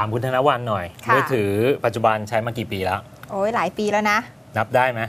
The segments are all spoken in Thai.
ามคุณธนวันหน่อยค่ะมือถือปัจจุบันใช้มากี่ปีแล้ว โอ้ยหลายปีแล้วนะ นับได้ไหม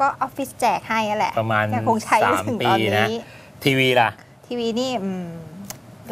ก็ออฟฟิศแจกให้นั่นแหละ ประมาณยังคงใช้ไม่สามถึงปีตอนนะนี้ทีวีล่ะ ทีวีนี่อืม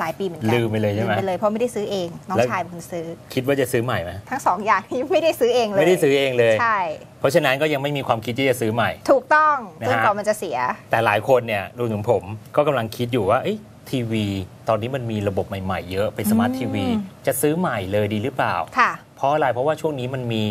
หลายปีเหมือนกันลืมไปเลยใช่ไหมลืมไปเลยเพราะไม่ได้ซื้อเองน้องแล้วชายเป็นคนซื้อ คิดว่าจะซื้อใหม่ไหมทั้งสองอย่างนี้ไม่ได้ซื้อเองเลยไม่ได้ซื้อเองเลยใช่ เพราะฉะนั้นก็ยังไม่มีความคิดที่จะซื้อใหม่ ถูกต้องนะฮะจนกว่ามันจะเสีย แต่หลายคนเนี่ยรวมถึงผมก็กำลังคิดอยู่ว่าเอ้ย ทีวี ตอนนี้มันมีระบบใหม่ ๆ เยอะเป็นสมาร์ทอืมทีวี จะซื้อใหม่เลยดีหรือเปล่าค่ะเพราะอะไรเพราะว่าช่วงนี้มันมี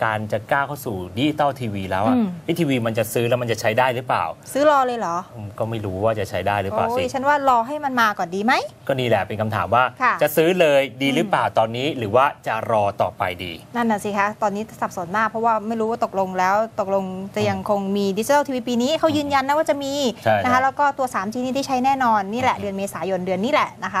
การจะก้าวเข้าสู่ดิจิตอลทีวีแล้วอะอืมไอ้ทีวีมันจะซื้อแล้วมันจะใช้ได้หรือเปล่าซื้อรอเลยเหรอ อืมก็ไม่รู้ว่าจะใช้ได้หรือเปล่าโอ้สิ ยฉันว่ารอให้มันมาก่อนดีไหม ก็นี่แหละเป็นคำถามว่า ค่ะ จะซื้อเลยดีหรือเปล่าตอนนี้ หรือว่าจะรอต่อไปดี นั่นน่ะสิคะ ตอนนี้สับสนมากเพราะว่าไม่รู้ว่าตกลงแล้วตกลงจะยังคงมีดิจิทัลทีวีปีนี้เขายืนยันนะว่าจะมีใช่นะครัคะบ แล้วก็ตัว 3G นี่ได้ใช้แน่นอนนี่แหละเดือนเมษายนเดือนนี้แหละนะคะ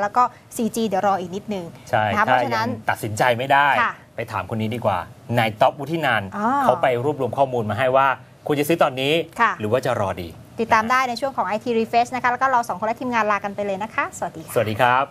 แล้วก็ 4G เดี๋ยวรออีกนิดนึงใช่ นะคะเพถ้าราะฉะยันั้นงตัดสินใจไม่ได้ ค่ะ ไปถามคนนี้ดีกว่านายท็อปวุฒินันท์อ๋อเขาไปรวบรวมข้อมูลมาให้ว่าควรจะซื้อตอนนี้ค่ะหรือว่าจะรอดี ติดตามได้ในช่วงของ IT Refresh นะคะ แล้วก็เราสองคนและทีมงานลากันไปเลยนะคะ สวัสดีค่ะ สวัสดีครับ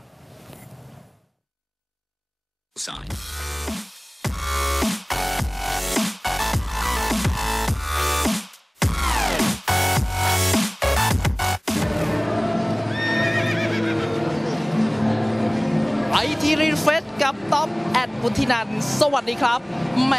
กับท็อปแอดพุทธินันท์สวัสดีครับแหม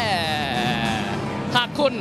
หากคุณ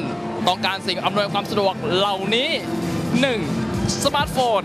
ต้องการสิ่งอำนวยความสะดวกเหล่านี้ 1. สมาร์ทโฟน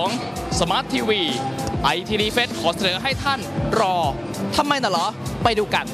2. สมาร์ททีวีไอทีรีเฟสขอเสนอให้ท่านรอทำไมน่ะเหรอ ไปดูกัน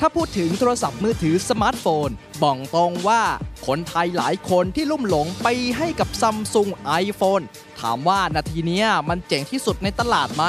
ถ้าพูดถึงโทรศัพท์มือถือสมาร์ทโฟนบอกตรงว่าคนไทยหลายคนที่ลุ่มหลงไปให้กับซัมซุง iPhone ถามว่านาทีนี้มันเจ๋งที่สุดในตลาดไหม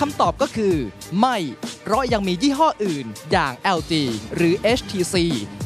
คำตอบก็คือ ไม่เพราะยังมียี่ห้ออื่น อย่าง LG หรือ HTC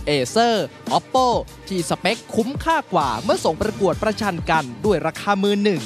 Acer Oppo ที่สเปคคุ้มค่ากว่าเมื่อส่งประกวดประชันกันด้วยราคามือหนึ่ง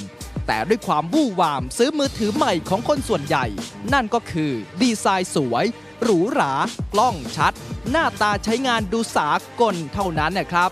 แต่ด้วยความวู่วามซื้อมือถือใหม่ของคนส่วนใหญ่ นั่นก็คือดีไซน์สวย หรูหรากล้องชัด หน้าตาใช้งานดูสากลเท่านั้นนะครับ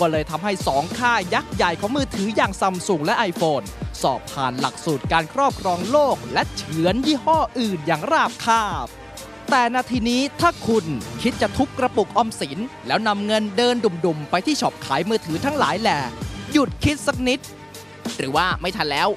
ก็เลยทำให้สองค่ายยักษ์ใหญ่ของมือถืออย่างซัมซุงและ iPhone สอบผ่านหลักสูตรการครอบครองโลก และเฉือนยี่ห้ออื่นอย่างราบคาบ แต่นาทีนี้ถ้าคุณคิดจะทุบกระปุกออมสิน แล้วนำเงินเดินดุ่มๆ ไปที่ช็อปขายมือถือทั้งหลายแหล่หยุดคิดสักนิด หรือว่าไม่ทันแล้ว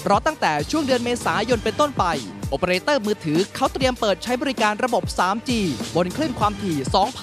เพราะตั้งแต่ช่วงเดือนเมษายนเป็นต้นไปโอเปอเรเตอร์มือถือเขาเตรียมเปิดใช้บริการระบบ 3G บนคลื่นความถี่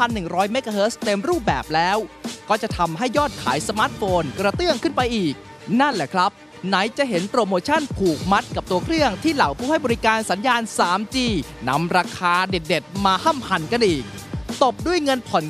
2,100 เมกะเฮิรตซ์เต็มรูปแบบแล้ว ก็จะทำให้ยอดขายสมาร์ทโฟนกระเตื้องขึ้นไปอีก นั่นแหละครับ ไหนจะเห็นโปรโมชั่นผูกมัดกับตัวเครื่องที่เหล่าผู้ให้บริการสัญญาณ 3G นำราคาเด็ดๆ มาห้ำหั่นกันอีก ตบด้วยเงินผ่อน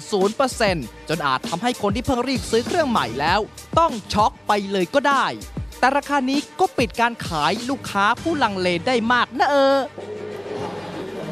0%จนอาจทำให้คนที่เพิ่งรีบซื้อเครื่องใหม่แล้ว ต้องช็อกไปเลยก็ได้ แต่ราคานี้ก็ปิดการขายลูกค้าผู้ลังเลได้มากนะเออ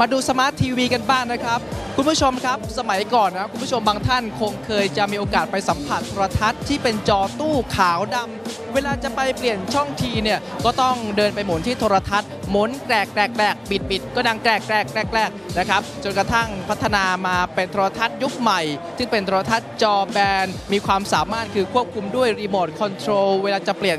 มาดูสมาร์ททีวีกันบ้างนะครับ คุณผู้ชมครับ สมัยก่อนนะคุณผู้ชมบางท่านคงเคยจะมีโอกาสไปสัมผัสโทรทัศน์ที่เป็นจอตู้ขาวดำเวลาจะไปเปลี่ยนช่องทีเนี่ยก็ต้องเดินไปหมุนที่โทรทัศน์หมุนแกรกแกรกแกรกบิดบิดก็ดังแกรกแกรกแกรกแกรกนะครับจนกระทั่งพัฒนามาเป็นโทรทัศน์ยุคใหม่ ซึ่งเป็นโทรทัศน์จอแบนมีความสามารถคือควบคุมด้วยรีโมทคอนโทรลเวลาจะเปลี่ยน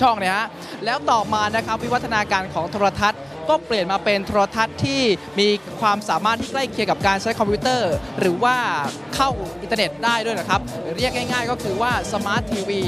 ช่องเนี่ยฮะแล้วต่อมานะครับวิวัฒนาการของโทรทัศน์ ก็เปลี่ยนมาเป็นโทรทัศน์ที่มีความสามารถที่ใกล้เคียงกับการใช้คอมพิวเตอร์ หรือว่าเข้าอินเทอร์เน็ตได้ด้วยนะครับ เรียกง่าย ๆ ก็คือว่าสมาร์ททีวี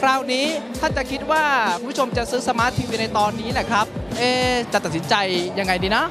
คราวนี้ถ้าจะคิดว่าคุณผู้ชมจะซื้อสมาร์ททีวีในตอนนี้แหละครับ เอจะตัดสินใจยังไงดีนะ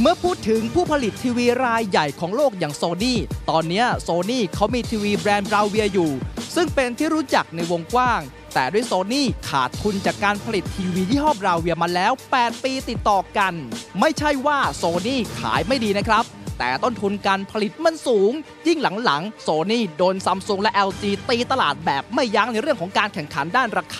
เมื่อพูดถึงผู้ผลิตทีวีรายใหญ่ของโลกอย่างโซ n y ตอนนี้โซนี่เขามีทีวีแบรนด์บราเวียอยู่ ซึ่งเป็นที่รู้จักในวงกว้าง แต่ด้วยโซนี่ขาดทุนจากการผลิตทีวียี่ห้อบราเวียมาแล้ว 8 ปีติดต่อกัน ไม่ใช่ว่าโซนี่ขายไม่ดีนะครับแต่ต้นทุนการผลิตมันสูง ยิ่งหลังๆ โซนี่โดนซัมซุงและ LG ตีตลาดแบบไม่ยั้งในเรื่องของการแข่งขันด้านราค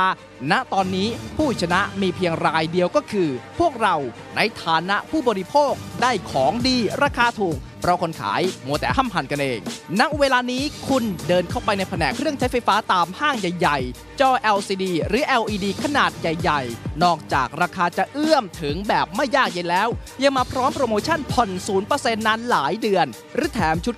า ณตอนนี้ผู้ชนะมีเพียงรายเดียวก็คือ พวกเราในฐานะผู้บริโภคได้ของดีราคาถูกเพราะคนขายมัวแต่ห้ำหันกันเอง ณ เวลานี้คุณเดินเข้าไปในแผนกเครื่องใช้ไฟฟ้าตามห้างใหญ่ๆ จอ LCD หรือ LED ขนาดใหญ่ๆ นอกจากราคาจะเอื้อมถึงแบบไม่ยากเย็นแล้ว ยังมาพร้อมโปรโมชั่นผ่อน0%นานหลายเดือน หรือแถมชุด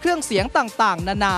เครื่องเสียงต่างๆ นานา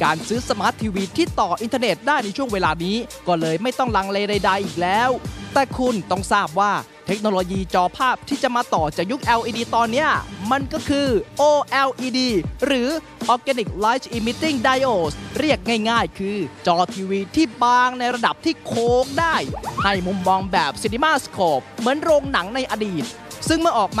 การซื้อสมาร์ททีวีที่ต่ออินเทอร์เน็ตได้ในช่วงเวลานี้ ก็เลยไม่ต้องลังเลใดๆอีกแล้ว แต่คุณต้องทราบว่าเทคโนโลยีจอภาพที่จะมาต่อจากยุค LED ตอนนี้มันก็คือ OLED หรือ Organic Light Emitting Diodes เรียกง่ายๆ คือจอทีวีที่บางในระดับที่โค้งได้ ให้มุมมองแบบ Cinema Scope เหมือนโรงหนังในอดีต ซึ่งเมื่อออกม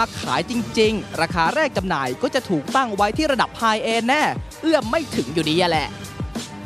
าขายจริงๆ ราคาแรกจำหน่ายก็จะถูกตั้งไว้ที่ระดับ High End แน่ เอื้อมไม่ถึงอยู่ดีแหละ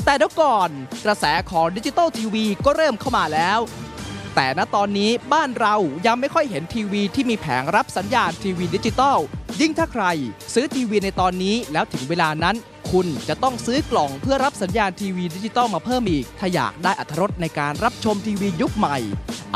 แต่เดี๋ยวก่อน กระแสของดิจิตอลทีวีก็เริ่มเข้ามาแล้ว แต่ณตอนนี้บ้านเรายังไม่ค่อยเห็นทีวีที่มีแผงรับสัญญาณทีวีดิจิตอลยิ่งถ้าใคร ซื้อทีวีในตอนนี้แล้วถึงเวลานั้น คุณจะต้องซื้อกล่องเพื่อรับสัญญาณทีวีดิจิตอลมาเพิ่มอีก ถ้าอยากได้อัธรสในการรับชมทีวียุคใหม่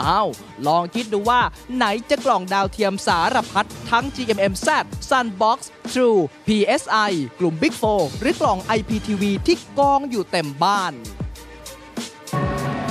อ้าว ลองคิดดูว่าไหนจะกล่องดาวเทียมสารพัดทั้ง GMMZ Sunbox True PSI กลุ่ม Big 4หรือกล่อง IPTV ที่กองอยู่เต็มบ้าน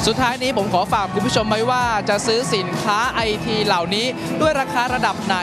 สุดท้ายนี้ผมขอฝากคุณผู้ชมไว้ว่าจะซื้อสินค้าไอทีเหล่านี้ด้วยราคาระดับไหน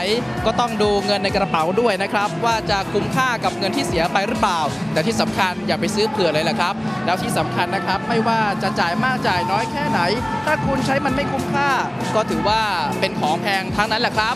ก็ต้องดูเงินในกระเป๋าด้วยนะครับ ว่าจะคุ้มค่ากับเงินที่เสียไปหรือเปล่า แต่ที่สำคัญอย่าไปซื้อเผื่อเลยแหละครับ แล้วที่สำคัญนะครับไม่ว่าจะจ่ายมากจ่ายน้อยแค่ไหน ถ้าคุณใช้มันไม่คุ้มค่า ก็ถือว่าเป็นของแพงทั้งนั้นแหละครับ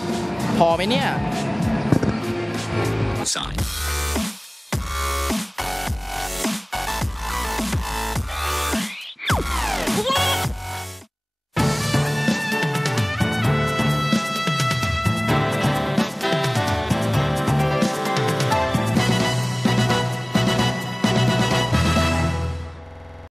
พอไหมเนี่ย Sign.